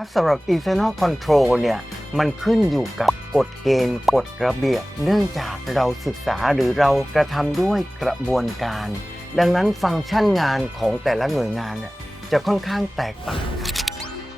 ครับสำหรับ internal control เนี่ย มันขึ้นอยู่กับกฎเกณฑ์กฎระเบียบ เนื่องจากเราศึกษาหรือเรากระทำด้วยกระบวนการ ดังนั้นฟังก์ชันงานของแต่ละหน่วยงานเนี่ยจะค่อนข้างแตกต่าง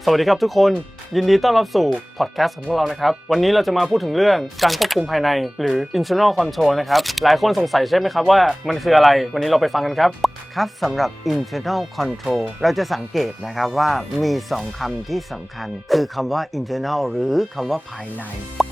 สวัสดีครับทุกคน ยินดีต้อนรับสู่พอดแคสต์ของพวกเรานะครับ วันนี้เราจะมาพูดถึงเรื่องการควบคุมภายใน หรือ internal control นะครับ หลายคนสงสัยใช่ไหมครับว่ามันคืออะไร วันนี้เราไปฟังกันครับ ครับสำหรับ internal control เราจะสังเกตนะครับว่ามี 2คำที่สำคัญ คือคำว่า internal หรือคำว่าภายใน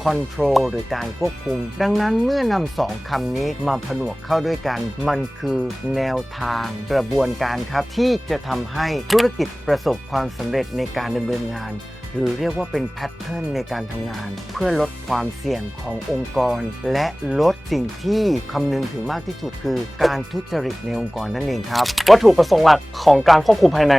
control หรือการควบคุม ดังนั้นเมื่อนำสองคำนี้มาผนวกเข้าด้วยกัน มันคือแนวทางกระบวนการครับที่จะทำให้ธุรกิจประสบความสำเร็จในการดำเนินงาน หรือเรียกว่าเป็นแพทเทิร์นในการทำงาน เพื่อลด ความเสี่ยงขององค์กร และลดสิ่งที่คำนึงถึงมากที่สุดคือ การทุจริตในองค์กรนั่นเองครับ วัตถุประสงค์หลักของการควบคุมภายใน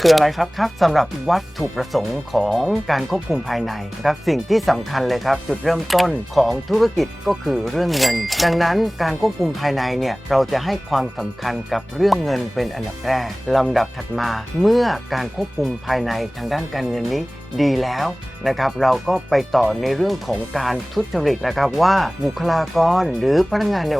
คืออะไรครับ ครับสำหรับวัตถุประสงค์ของการควบคุมภายในครับสิ่งที่สำคัญเลยครับ จุดเริ่มต้นของธุรกิจก็คือเรื่องเงิน ดังนั้นการควบคุมภายในเนี่ยเราจะให้ความสำคัญกับเรื่องเงินเป็นอันดับแรกลำดับถัดมา เมื่อการควบคุมภายในทางด้านการเงินนี้ดีแล้วนะครับ เราก็ไปต่อในเรื่องของการทุจริตนะครับว่าบุคลากรหรือพนักงานใน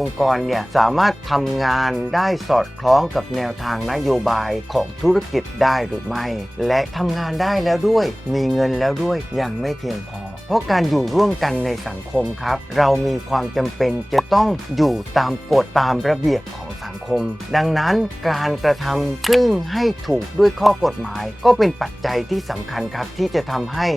องค์กรเนี่ยสามารถทำงานได้สอดคล้องกับแนวทางนโยบายของธุรกิจได้หรือไม่ และทำงานได้แล้วด้วย มีเงินแล้วด้วยยังไม่เพียงพอ เพราะการอยู่ร่วมกันในสังคมครับ เรามีความจำเป็นจะต้องอยู่ตามกฎตามระเบียบของ สังคม ดังนั้นการกระทำซึ่งให้ถูกด้วยข้อกฎหมาย ก็เป็นปัจจัยที่สำคัญครับ ที่จะทำให้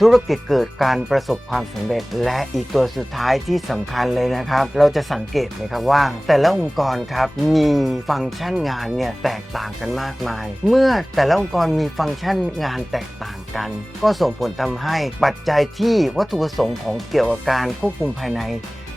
ธุรกิจเกิดการประสบความสำเร็จ และอีกตัวสุดท้ายที่สำคัญเลยนะครับ เราจะสังเกตไหมครับว่า แต่ละองค์กรครับมีฟังก์ชันงานเนี่ยแตกต่างกันมากมาย เมื่อแต่ละองค์กรมีฟังก์ชันงานแตกต่างกัน ก็ส่งผลทำให้ปัจจัยที่วัตถุประสงค์ของเกี่ยวกับการควบคุมภายใน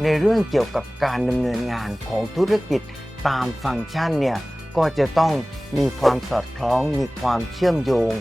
ในเรื่องเกี่ยวกับการดำเนินงานของธุรกิจ ตามฟังก์ชันเนี่ยก็จะต้องมีความสอดคล้อง มีความเชื่อมโยง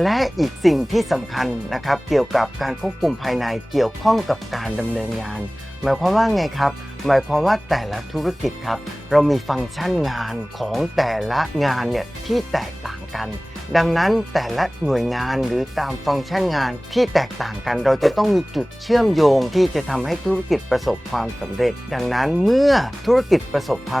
และอีกสิ่งที่สำคัญนะครับ เกี่ยวกับการควบคุมภายในเกี่ยวข้องกับการดำเนินงาน หมายความว่าไงครับ หมายความว่าแต่ละธุรกิจครับ เรามีฟังก์ชันงานของแต่ละงานเนี่ยที่แตกต่างกัน ดังนั้นแต่ละหน่วยงานหรือตามฟังก์ชันงานที่แตกต่างกัน เราจะต้องมีจุดเชื่อมโยงที่จะทำให้ธุรกิจประสบความสำเร็จ ดังนั้นเมื่อธุรกิจประสบควา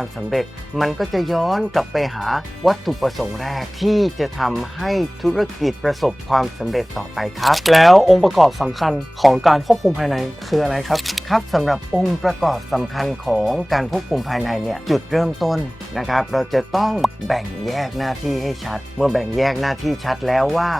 มสำเร็จ มันก็จะย้อนกลับไปหาวัตถุประสงค์แรกที่จะทำให้ธุรกิจประสบความสำเร็จต่อไปครับ แล้วองค์ประกอบสำคัญของการควบคุมภายในคืออะไรครับครับสำหรับองค์ประกอบสำคัญของการควบคุมภายในเนี่ยจุดเริ่มต้นนะครับ เราจะต้องแบ่งแยกหน้าที่ให้ชัด เมื่อแบ่งแยกหน้าที่ชัดแล้วว่า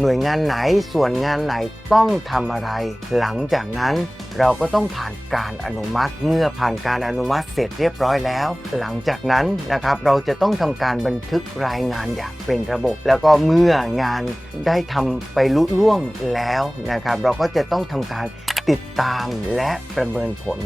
หน่วยงานไหนส่วนงานไหนต้องทำอะไร หลังจากนั้นเราก็ต้องผ่านการอนุมัติ เมื่อผ่านการอนุมัติเสร็จเรียบร้อยแล้ว หลังจากนั้นนะครับเราจะต้องทำการบันทึกรายงานอย่างเป็นระบบ แล้วก็เมื่องานได้ทำไปลุล่วงแล้วนะครับ เราก็จะต้องทำการติดตามและประเมินผล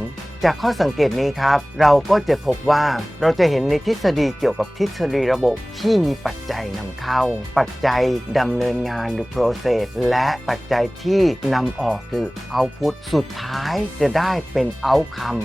จากข้อสังเกตนี้ครับ เราก็จะพบว่าเราจะเห็นในทฤษฎีเกี่ยวกับทฤษฎีระบบที่มีปัจจัยนำเข้า ปัจจัยดำเนินงานหรือ process และปัจจัยที่นำออกคือ output สุดท้ายจะได้เป็น outcome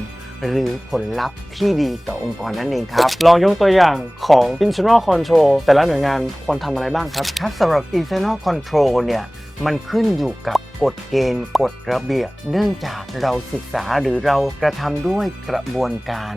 หรือผลลัพธ์ที่ดีต่อองค์กรนั่นเองครับ ลองยกตัวอย่างของ internal control แต่ละหน่วยงานควรทำอะไรบ้างครับ ครับสำหรับ internal control เนี่ยมันขึ้นอยู่กับกฎเกณฑ์กฎระเบียบ เนื่องจากเราศึกษาหรือเรากระทำด้วยกระบวนการ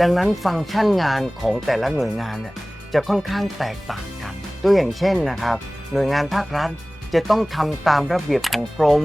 ดังนั้นฟังก์ชันงานของแต่ละหน่วยงานเนี่ยจะค่อนข้างแตกต่างกัน ตัวอย่างเช่นนะครับ หน่วยงานภาครัฐจะต้องทำตามระเบียบของกรม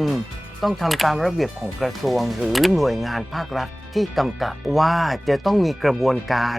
ต้องทำตามระเบียบของกระทรวง หรือหน่วยงานภาครัฐ ที่กำกับว่าจะต้องมีกระบวนการ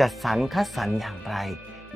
จัดสรรคัดสรรอย่างไร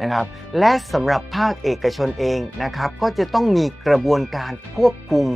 นะครับ และสำหรับภาคเอกชนเองนะครับ ก็จะต้องมีกระบวนการควบคุม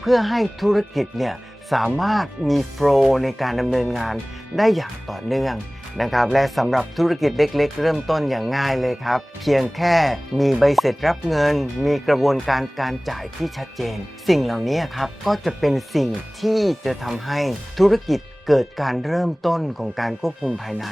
เพื่อให้ธุรกิจเนี่ยสามารถมีโฟล์ในการดำเนินงานได้อย่างต่อเนื่องนะครับและสำหรับธุรกิจเล็กๆ เริ่มต้นอย่างง่ายเลยครับ เพียงแค่มีใบเสร็จรับเงิน มีกระบวนการการจ่ายที่ชัดเจน สิ่งเหล่านี้ครับก็จะเป็นสิ่งที่จะทำให้ธุรกิจ เกิดการเริ่มต้นของการควบคุมภายใน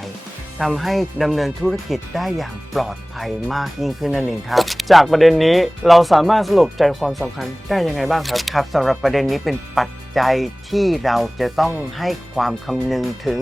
ทำให้ดำเนินธุรกิจได้อย่างปลอดภัยมากยิ่งขึ้นนั่นเองครับ จากประเด็นนี้เราสามารถสรุปใจความสำคัญได้ยังไงบ้างครับ ครับสำหรับประเด็นนี้เป็นปัจ จัยที่เราจะต้องให้ความคำนึงถึง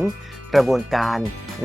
กระบวนการ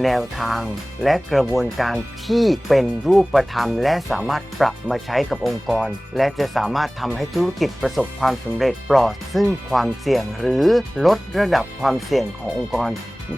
แนวทาง และกระบวนการที่เป็นรูปธรรม และสามารถปรับมาใช้กับองค์กร และจะสามารถทำให้ธุรกิจประสบความสำเร็จปลอดซึ่งความเสี่ยงหรือลดระดับความเสี่ยงขององค์กร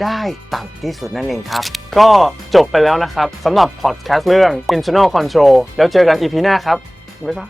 ได้ต่ำที่สุดนั่นเองครับ ก็จบไปแล้วนะครับสำหรับพอดแคสต์เรื่อง internal control แล้วเจอกัน EP หน้าครับบ๊ายบาย